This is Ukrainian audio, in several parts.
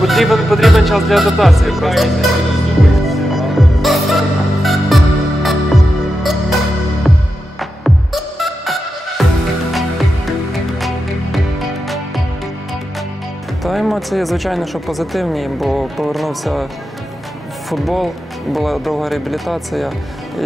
Потрібен, потрібен час для адаптації просто. Та емоції, звичайно, що позитивні, бо повернувся в футбол, була довга реабілітація.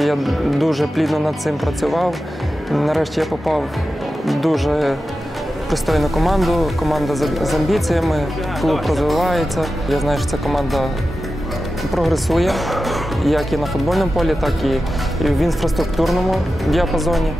Я дуже плідно над цим працював. Нарешті я попав в дуже пристойну команду, команда з амбіціями, клуб розвивається. Я знаю, що ця команда прогресує як і на футбольному полі, так і в інфраструктурному діапазоні.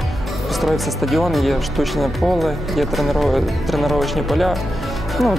Построївся стадіон, є штучне поле, є тренувачні поля. Ну,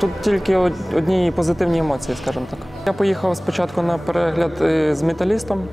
Тут тільки од- одні позитивні емоції, скажімо так. Я поїхав спочатку на перегляд е, з металістом.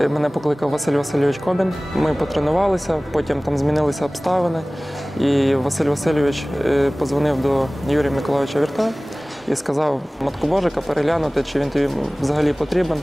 Е, Мене покликав Василь Васильович Кобін. Ми потренувалися, потім там змінилися обставини. І Василь Васильович е, позвонив до Юрія Миколаївича Вірта і сказав Матку Божика переглянути, чи він тобі взагалі потрібен.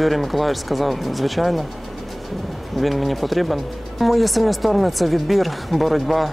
Юрій Миколаївич сказав, звичайно, він мені потрібен. Мої сильні сторони це відбір, боротьба,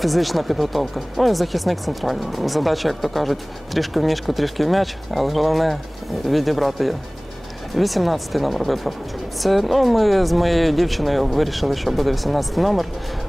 фізична підготовка. Ну і захисник центральний. Задача, як то кажуть, трішки в ніжку, трішки в м'яч, але головне відібрати його. 18 номер вибрав. Це ну, ми з моєю дівчиною вирішили, що буде 18 номер.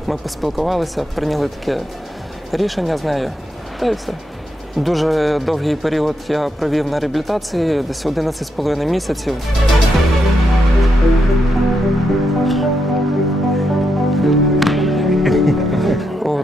Ми поспілкувалися, прийняли таке рішення з нею. Та й все. Дуже довгий період я провів на реабілітації, десь 11,5 місяців.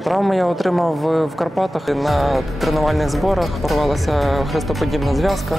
Травму я отримав в Карпатах на тренувальних зборах. Порвалася хрестоподібна зв'язка.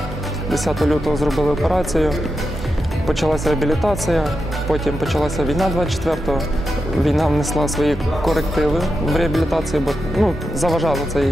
10 лютого зробили операцію. Почалася реабілітація, потім почалася війна 24-го. Війна внесла свої корективи в реабілітацію, бо ну, заважало це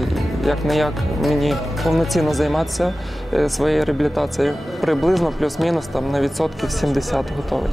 як не як мені повноцінно займатися е, своєю реабілітацією. Приблизно плюс-мінус там на відсотків 70 готовий.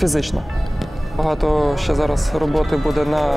Фізично. Багато ще зараз роботи буде на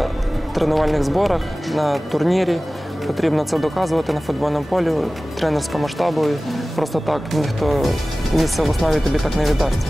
тренувальних зборах, на турнірі. Потрібно це доказувати на футбольному полі, тренерському штабу. Просто так ніхто місце в основі тобі так не віддасть.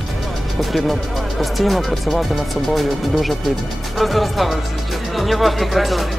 Потрібно постійно працювати над собою дуже плідно. Просто розставився, чесно. Мені важко працювати.